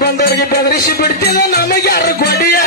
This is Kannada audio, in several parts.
ಬಂದವರಿಗೆ ಬೆದರಿಸಿ ಬಿಡ್ತಿಲ್ಲ ನಮಗೆ ಯಾರು ಕೊಡಿಯ?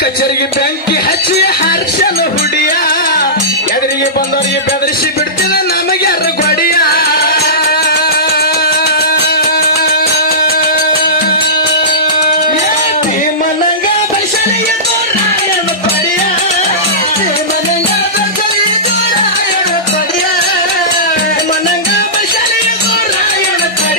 ಕಚೇರಿಗೆ ಬೆಂಕಿ ಹಚ್ಚಿ ಹರ್ಷನ ಹುಡಿಯ. ಎದುರಿಗೆ ಬಂದವರಿಗೆ ಬೆದರಿಸಿ ಬಿಡ್ತಿಲ್ಲ ನಮಗೆ ಯಾರು ಗೊಡಿಯ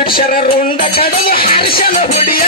ಬಿಡ್ಸರ ರುಂಡ ಕಡಲು ಹರ್ಷನ ಹುಡಿಯ.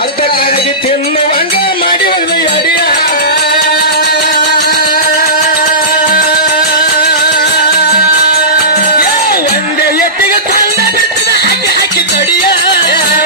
ಹತ್ತಕ್ಕಾಗಿ ತಿನ್ನುವಂಗ ಮಾಡಿ ಅಡಿಯ. ಒಂದೇ ಎತ್ತಿಗೆ ಕಂಡ ಬಿಡ್ತದ ಹಾಕಿ ಹಾಕಿ ತಡಿಯ.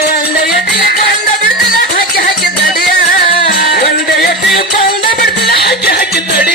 ಒಂದೇ ಎತ್ತಿಗೆ ಕಂಡ ಬಿಡ್ತದ ಹಾಕಿ ಹಾಕಿ ತಡಿಯ. ಒಂದೇ ಎತ್ತಿಗೆ ಕಂಡ ಬಿಡ್ತದ ಹಾಕಿ ಹಾಕಿ ತಡಿಯ.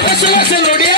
ಹೊಸ ಹೊಸ ನುಡಿಯ.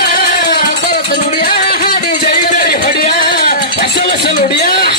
ಹೊಸ ನುಡಿಯ. ಹಾಡಿ ಜೈ ಬೇರಿ ಹೊಡಿಯ.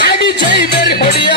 ಹಾಡಿ ಜೈ ಬೇರಿ ಹೊಡಿಯ.